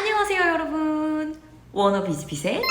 안녕하세요 여러분 워너비즈빗의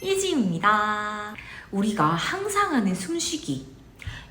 이지입니다 우리가 항상 하는 숨쉬기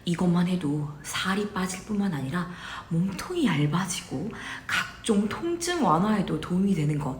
이것만 해도 살이 빠질 뿐만 아니라 몸통이 얇아지고 각종 통증 완화에도 도움이 되는 것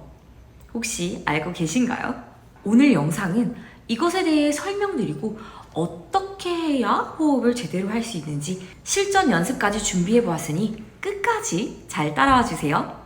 혹시 알고 계신가요? 오늘 영상은 이것에 대해 설명드리고 어떻게 해야 호흡을 제대로 할 수 있는지 실전 연습까지 준비해 보았으니 끝까지 잘 따라와 주세요.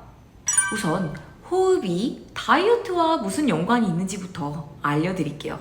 우선 호흡이 다이어트와 무슨 연관이 있는지부터 알려드릴게요.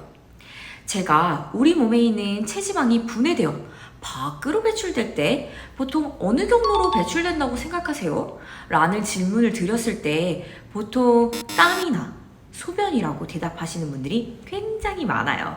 제가 우리 몸에 있는 체지방이 분해되어 밖으로 배출될 때 보통 어느 경로로 배출된다고 생각하세요? 라는 질문을 드렸을 때 보통 땀이나 소변이라고 대답하시는 분들이 굉장히 많아요.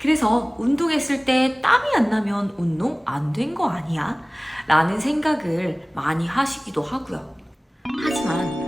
그래서 운동했을 때 땀이 안 나면 운동 안 된 거 아니야? 라는 생각을 많이 하시기도 하고요. 하지만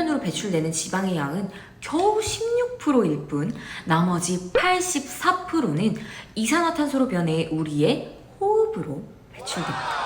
소변으로 배출되는 지방의 양은 겨우 16%일 뿐 나머지 84%는 이산화탄소로 변해 우리의 호흡으로 배출됩니다.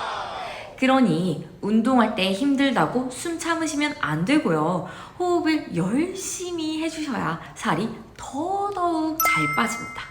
그러니 운동할 때 힘들다고 숨 참으시면 안 되고요. 호흡을 열심히 해주셔야 살이 더더욱 잘 빠집니다.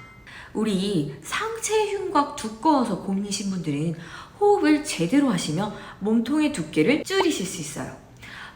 우리 상체 흉곽 두꺼워서 고민이신 분들은 호흡을 제대로 하시면 몸통의 두께를 줄이실 수 있어요.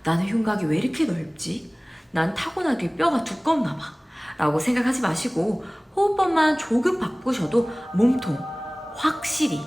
나는 흉곽이 왜 이렇게 넓지? 난 타고나길 뼈가 두껍나 봐. 라고 생각하지 마시고 호흡법만 조금 바꾸셔도 몸통 확실히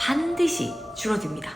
반드시 줄어듭니다.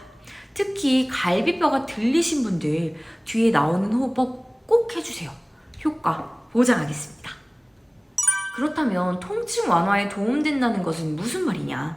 특히 갈비뼈가 들리신 분들 뒤에 나오는 호흡법 꼭 해주세요. 효과 보장하겠습니다. 그렇다면 통증 완화에 도움된다는 것은 무슨 말이냐?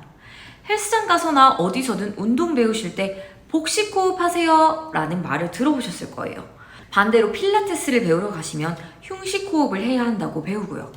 헬스장 가서나 어디서든 운동 배우실 때 복식 호흡 하세요 라는 말을 들어보셨을 거예요. 반대로 필라테스를 배우러 가시면 흉식 호흡을 해야 한다고 배우고요.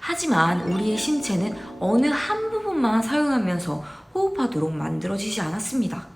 하지만 우리의 신체는 어느 한 부분만 사용하면서 호흡하도록 만들어지지 않았습니다.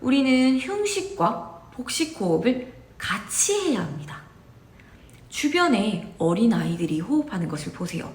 우리는 흉식과 복식 호흡을 같이 해야 합니다. 주변에 어린 아이들이 호흡하는 것을 보세요.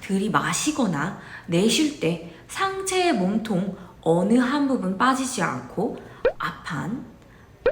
들이마시거나 내쉴 때 상체의 몸통 어느 한 부분 빠지지 않고 앞판,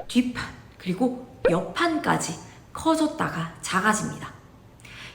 뒷판, 그리고 옆판까지 커졌다가 작아집니다.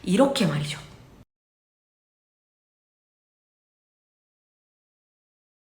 이렇게 말이죠.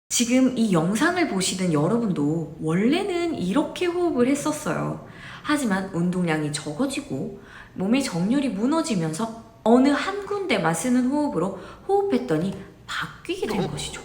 지금 이 영상을 보시는 여러분도 원래는 이렇게 호흡을 했었어요. 하지만 운동량이 적어지고 몸의 정렬이 무너지면서 어느 한 군데만 쓰는 호흡으로 호흡했더니 바뀌게 된 것이죠.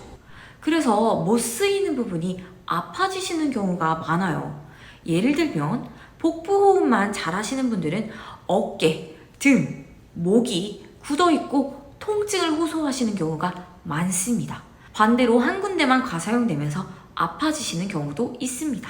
그래서 못 쓰이는 부분이 아파지시는 경우가 많아요. 예를 들면 복부 호흡만 잘 하시는 분들은 어깨, 등, 목이 굳어 있고 통증을 호소하시는 경우가 많습니다. 반대로 한 군데만 과사용되면서 아파지시는 경우도 있습니다.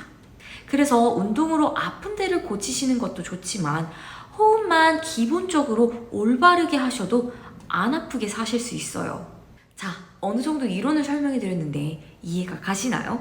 그래서 운동으로 아픈 데를 고치시는 것도 좋지만 호흡만 기본적으로 올바르게 하셔도 안 아프게 사실 수 있어요. 자, 어느 정도 이론을 설명해 드렸는데 이해가 가시나요?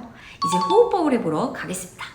이제 호흡법을 해보러 가겠습니다.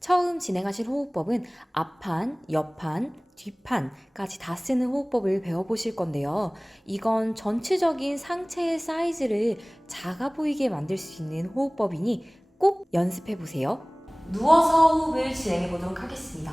처음 진행하실 호흡법은 앞판, 옆판, 뒷판까지 다 쓰는 호흡법을 배워보실 건데요. 이건 전체적인 상체의 사이즈를 작아 보이게 만들 수 있는 호흡법이니 꼭 연습해 보세요. 누워서 호흡을 진행해 보도록 하겠습니다.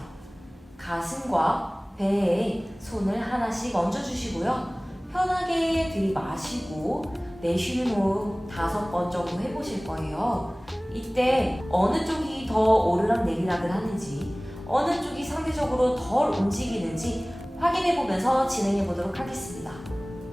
가슴과 배에 손을 하나씩 얹어 주시고요. 편하게 들이마시고 내쉬는 호흡 다섯 번 정도 해보실 거예요. 이때 어느 쪽이 더 오르락 내리락을 하는지 어느 쪽이 상대적으로 덜 움직이는지 확인해 보면서 진행해 보도록 하겠습니다.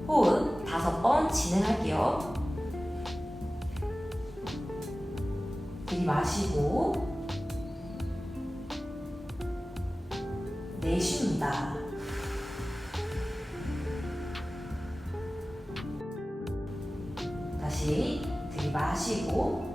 호흡 다섯 번 진행할게요. 들이마시고 내쉽니다. 다시 들이마시고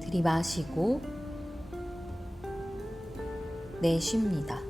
들이마시고 내쉽니다.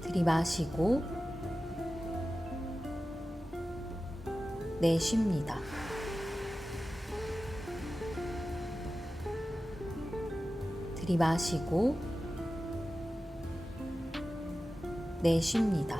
들이마시고 내쉽니다. 들이마시고 내쉽니다.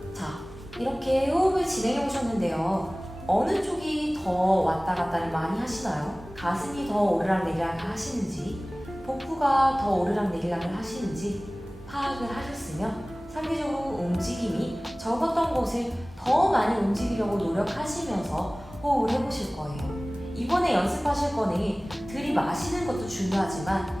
자, 이렇게 호흡을 진행해 보셨는데요. 어느 쪽이 더 왔다 갔다를 많이 하시나요? 가슴이 더 오르락내리락 하시는지, 복부가 더 오르락내리락을 하시는지 파악을 하셨으면 상대적으로 움직임이 적었던 곳을 더 많이 움직이려고 노력하시면서 호흡을 해보실 거예요. 이번에 연습하실 거는 들이마시는 것도 중요하지만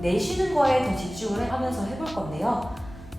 내쉬는 거에 더 집중을 하면서 해볼 건데요.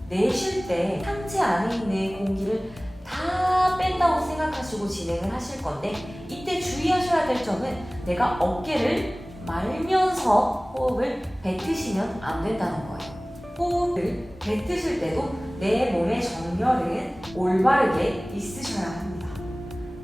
내쉴 때 상체 안에 있는 공기를 다 뺀다고 생각하시고 진행을 하실 건데 이때 주의하셔야 될 점은 내가 어깨를 말면서 호흡을 뱉으시면 안 된다는 거예요. 호흡을 뱉으실 때도 내 몸의 정렬은 올바르게 있으셔야 합니다.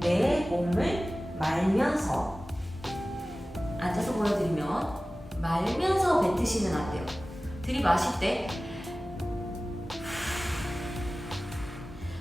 내 몸을 말면서 앉아서 보여드리면 말면서 뱉으시면 안 돼요. 들이마실 때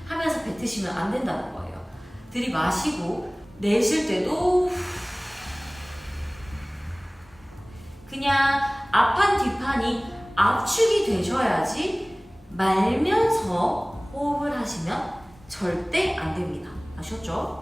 하면서 뱉으시면 안 된다는 거예요. 들이마시고 내쉴 때도 그냥 앞판 뒷판이 압축이 되셔야지 말면서 호흡을 하시면 절대 안 됩니다. 아셨죠?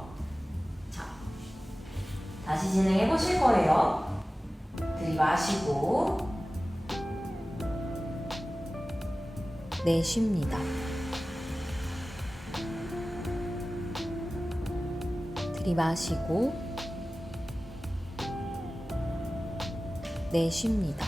자, 다시 진행해 보실 거예요. 들이마시고 내쉽니다. 들이마시고 내쉽니다.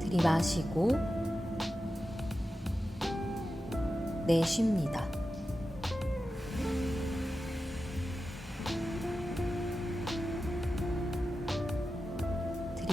들이마시고 내쉽니다.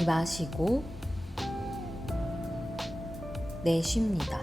마시고 내쉽니다.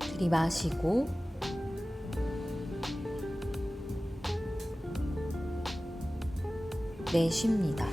들이마시고 내쉽니다.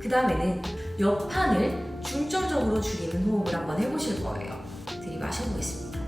그 다음에는 옆판을 중점적으로 줄이는 호흡을 한번 해보실 거예요. 들이마셔 보겠습니다.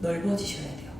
넓어지셔야 돼요.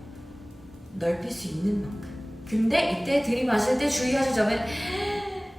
넓힐 수 있는 만큼. 근데 이때 들이마실 때 주의하실 점은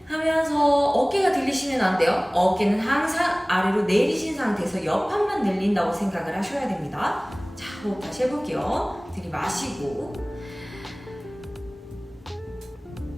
하면서 어깨가 들리시면 안 돼요. 어깨는 항상 아래로 내리신 상태에서 옆판만 늘린다고 생각을 하셔야 됩니다. 자, 호흡 다시 해볼게요. 들이마시고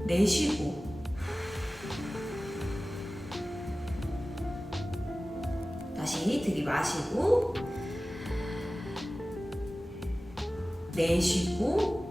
내쉬고 다시 들이마시고 내쉬고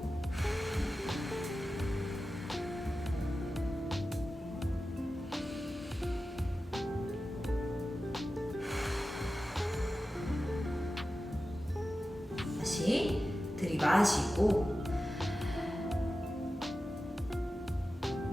다시 들이마시고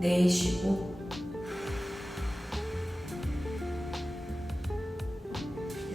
내쉬고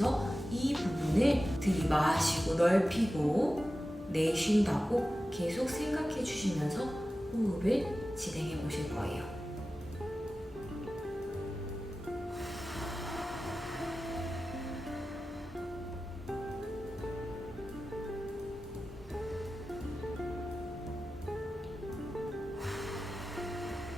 그래서 이 부분을 들이마시고 넓히고 내쉰다고 계속 생각해 주시면서 호흡을 진행해 보실 거예요.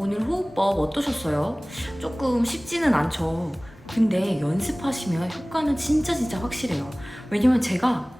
오늘 호흡법 어떠셨어요? 조금 쉽지는 않죠. 근데 연습하시면 효과는 진짜 진짜 확실해요. 왜냐면 제가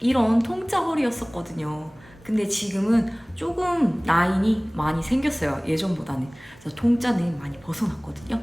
이런 통짜 허리였었거든요. 근데 지금은 조금 라인이 많이 생겼어요. 예전보다는. 그래서 통짜는 많이 벗어났거든요.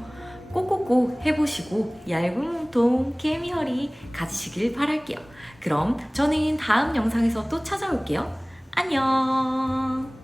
꼭꼭꼭 해보시고 얇은 몸통, 개미 허리 가지시길 바랄게요. 그럼 저는 다음 영상에서 또 찾아올게요. 안녕!